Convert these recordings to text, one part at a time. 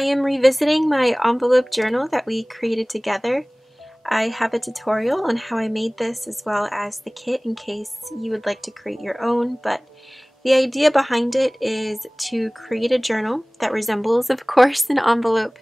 I am revisiting my envelope journal that we created together. I have a tutorial on how I made this as well as the kit in case you would like to create your own, but the idea behind it is to create a journal that resembles, of course, an envelope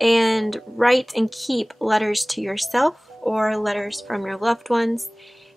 and write and keep letters to yourself or letters from your loved ones.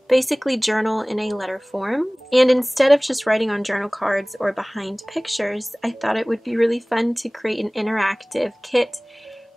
Basically, journal in a letter form. And instead of just writing on journal cards or behind pictures, I thought it would be really fun to create an interactive kit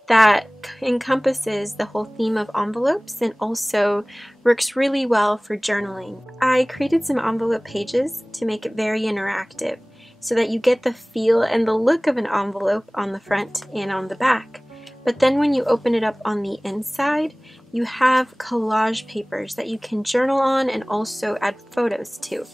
that encompasses the whole theme of envelopes and also works really well for journaling. I created some envelope pages to make it very interactive so that you get the feel and the look of an envelope on the front and on the back. But then when you open it up on the inside, you have collage papers that you can journal on and also add photos to.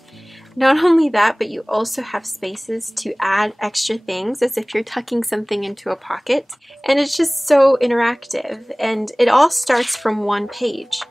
Not only that, but you also have spaces to add extra things as if you're tucking something into a pocket. And it's just so interactive and it all starts from one page.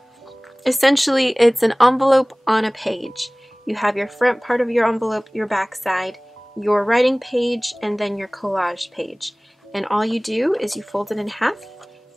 Essentially, it's an envelope on a page. You have your front part of your envelope, your back side, your writing page, and then your collage page. And all you do is you fold it in half,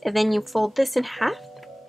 and then you fold this in half,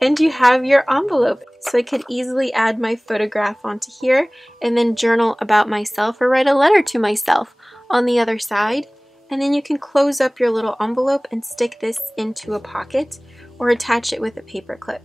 and you have your envelope. So I could easily add my photograph onto here and then journal about myself or write a letter to myself on the other side. And then you can close up your little envelope and stick this into a pocket or attach it with a paper clip.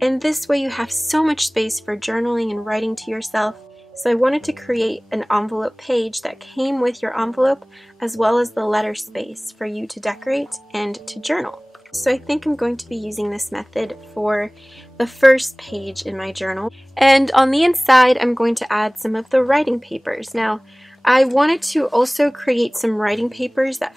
And this way you have so much space for journaling and writing to yourself. So I wanted to create an envelope page that came with your envelope as well as the letter space for you to decorate and to journal. So I think I'm going to be using this method for the first page in my journal. And on the inside, I'm going to add some of the writing papers. Now, I wanted to also create some writing papers that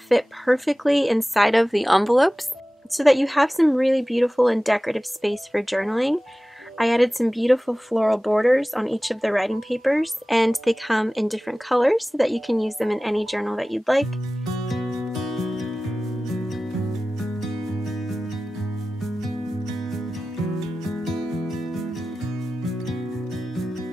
fit perfectly inside of the envelopes so that you have some really beautiful and decorative space for journaling. I added some beautiful floral borders on each of the writing papers and they come in different colors so that you can use them in any journal that you'd like.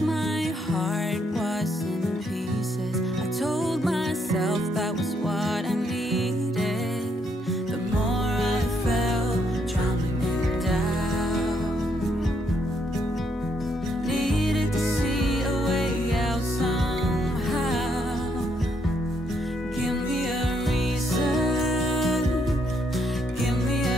my heart.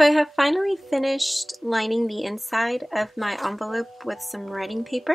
So I have finally finished lining the inside of my envelope with some writing paper.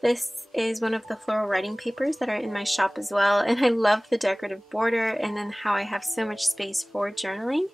This is one of the floral writing papers that are in my shop as well and I love the decorative border and then how I have so much space for journaling.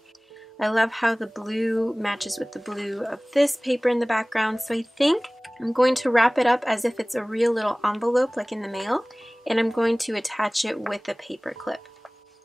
I love how the blue matches with the blue of this paper in the background so I think I'm going to wrap it up as if it's a real little envelope like in the mail and I'm going to attach it with a paper clip.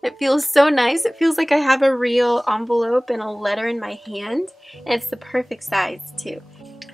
It feels so nice. It feels like I have a real envelope and a letter in my hand. And it's the perfect size too.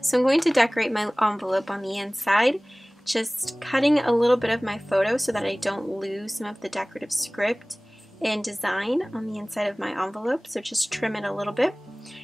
So I'm going to decorate my envelope on the inside, just cutting a little bit of my photo so that I don't lose some of the decorative script and design on the inside of my envelope. So just trim it a little bit.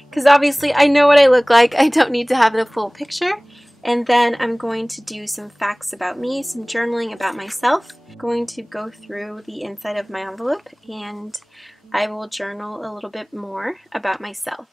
Because obviously I know what I look like. I don't need to have the full picture. And then I'm going to do some facts about me, some journaling about myself. I'm going to go through the inside of my envelope and I will journal a little bit more about myself.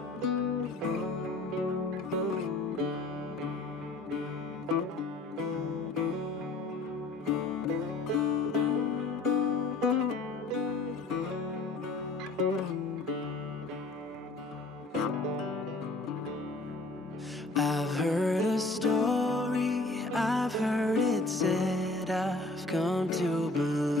come to believe.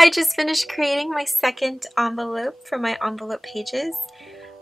I just finished creating my second envelope for my envelope pages.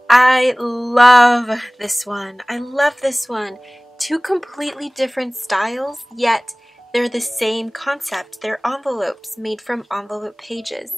I love this one. I love this one. Two completely different styles, yet they're the same concept. They're envelopes made from envelope pages.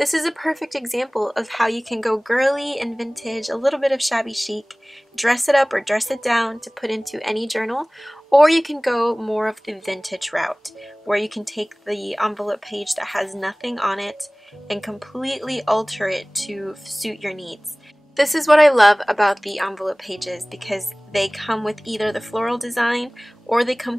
This is a perfect example of how you can go girly and vintage, a little bit of shabby chic, dress it up or dress it down to put into any journal, or you can go more of the vintage route, where you can take the envelope page that has nothing on it and completely alter it to suit your needs. This is what I love about the envelope pages because they come with either the floral design or they come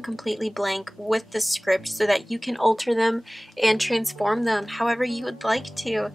completely blank with the script so that you can alter them and transform them however you would like to.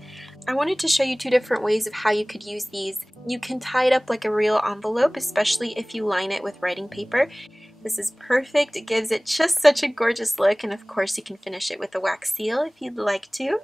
I wanted to show you two different ways of how you could use these. You can tie it up like a real envelope, especially if you line it with writing paper. This is perfect. It gives it just such a gorgeous look and of course you can finish it with a wax seal if you'd like to.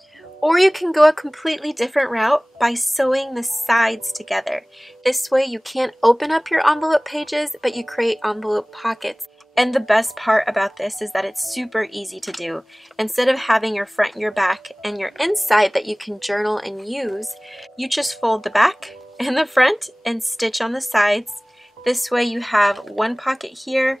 Or you can go a completely different route by sewing the sides together. This way you can't open up your envelope pages, but you create envelope pockets. And the best part about this is that it's super easy to do. Instead of having your front, your back, and your inside that you can journal and use, you just fold the back and the front and stitch on the sides this way you have one pocket here,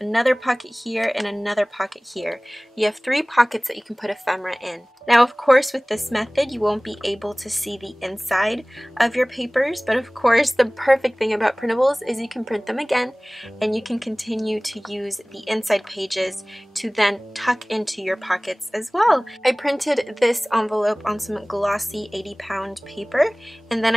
another pocket here, and another pocket here. You have three pockets that you can put ephemera in. Now of course with this method you won't be able to see the inside of your papers but of course the perfect thing about printables is you can print them again and you can continue to use the inside pages to then tuck into your pockets as well. I printed this envelope on some glossy 80 pound paper and then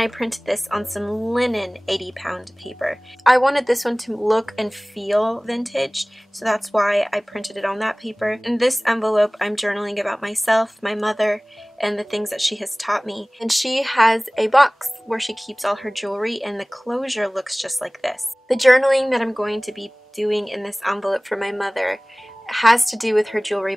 I printed this on some linen 80 pound paper. I wanted this one to look and feel vintage so that's why I printed it on that paper. In this envelope I'm journaling about myself, my mother and the things that she has taught me. And she has a box where she keeps all her jewelry and the closure looks just like this. The journaling that I'm going to be doing in this envelope for my mother has to do with her jewelry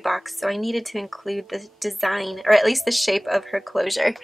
box, so I needed to include the design, or at least the shape of her closure.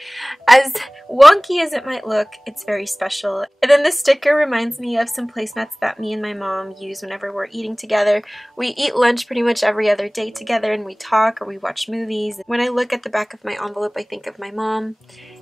As wonky as it might look, it's very special. And then the sticker reminds me of some placemats that me and my mom use whenever we're eating together. We eat lunch pretty much every other day together and we talk or we watch movies. When I look at the back of my envelope, I think of my mom.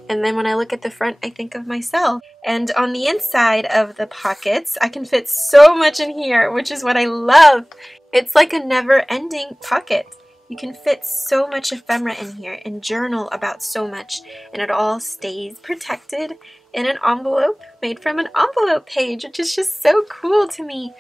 And then when I look at the front, I think of myself. And on the inside of the pockets, I can fit so much in here, which is what I love. It's like a never-ending pocket. You can fit so much ephemera in here and journal about so much, and it all stays protected in an envelope made from an envelope page, which is just so cool to me.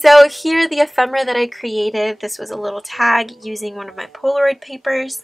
So here the ephemera that I created, this was a little tag using one of my Polaroid papers.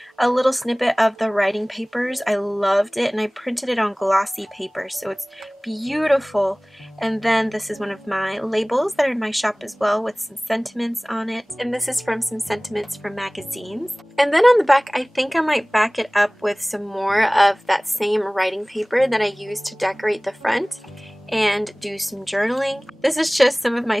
A little snippet of the writing papers. I loved it and I printed it on glossy paper so it's beautiful. And then this is one of my labels that are in my shop as well with some sentiments on it. And this is from some sentiments from magazines. And then on the back, I think I might back it up with some more of that same writing paper that I used to decorate the front and do some journaling. This is just some of my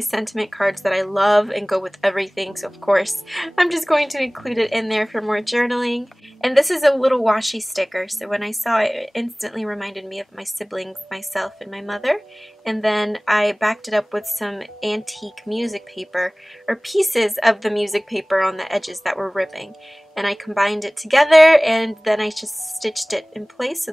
sentiment cards that I love and go with everything, so of course I'm just going to include it in there for more journaling. And this is a little washi sticker, so when I saw it, it instantly reminded me of my siblings, myself, and my mother. And then I backed it up with some antique music paper, or pieces of the music paper on the edges that were ripping. And I combined it together, and then I just stitched it in place so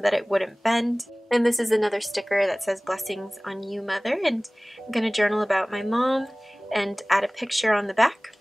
that it wouldn't bend. And this is another sticker that says blessings on you mother and I'm going to journal about my mom and add a picture on the back.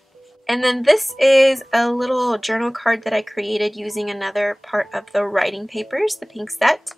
And then this is a little journal card that I created using another part of the writing papers, the pink set.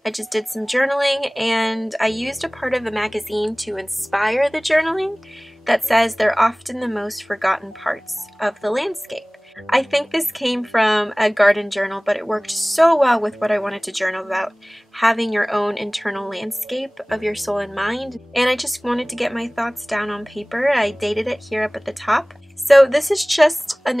I just did some journaling and I used a part of the magazine to inspire the journaling that says they're often the most forgotten parts of the landscape. I think this came from a garden journal, but it worked so well with what I wanted to journal about, having your own internal landscape of your soul and mind. And I just wanted to get my thoughts down on paper. I dated it here up at the top. So this is just an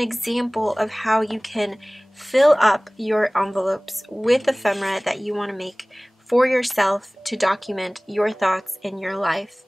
example of how you can fill up your envelopes with ephemera that you want to make for yourself to document your thoughts in your life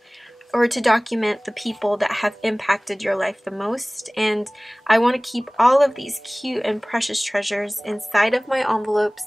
or to document the people that have impacted your life the most. And I want to keep all of these cute and precious treasures inside of my envelopes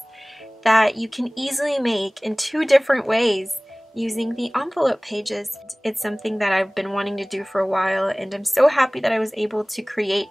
that you can easily make in two different ways using the envelope pages. It's something that I've been wanting to do for a while and I'm so happy that I was able to create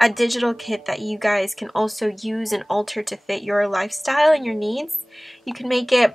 a digital kit that you guys can also use and alter to fit your lifestyle and your needs. You can make it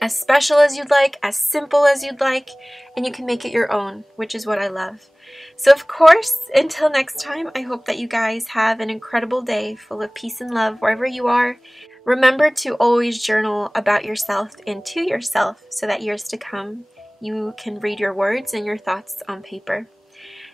as special as you'd like, as simple as you'd like, and you can make it your own, which is what I love. So, of course, until next time, I hope that you guys have an incredible day full of peace and love wherever you are. Remember to always journal about yourself and to yourself so that years to come you can read your words and your thoughts on paper.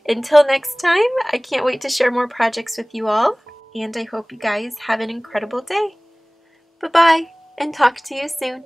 Until next time, I can't wait to share more projects with you all, and I hope you guys have an incredible day. Bye bye, and talk to you soon.